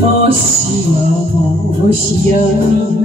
もしやもしやに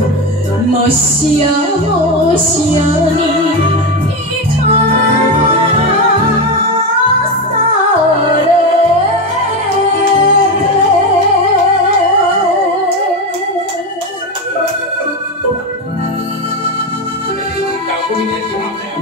もしやもしやに。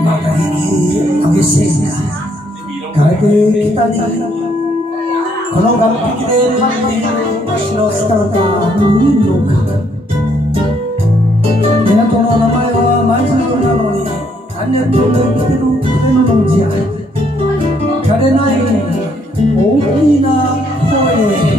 また息激しい枯れてきたりこの岸壁で待っている私の姿は見えるのか港の名前はマンシなのに何やっても生きてる彼の文字や枯れない大きな声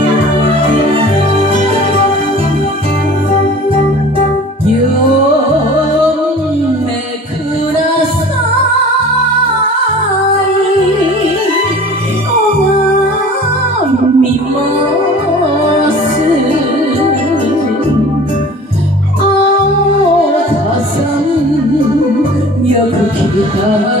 guitarra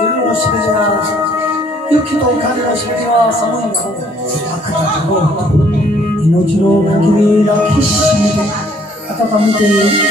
夜のしめじが雪とお金のしめじは寒い中で赤たとろ命の限り抱きしめて温めて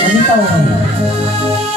あげたい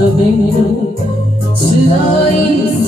の目の強い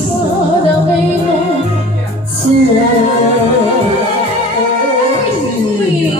空目の強い人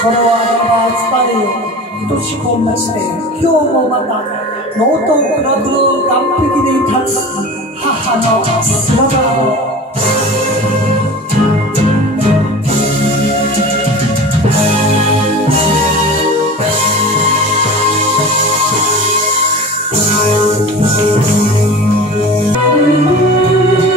これはパーツパ落としこんなして今日もまたノートクラブの岸壁に立つ母の姿を。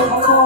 Oh,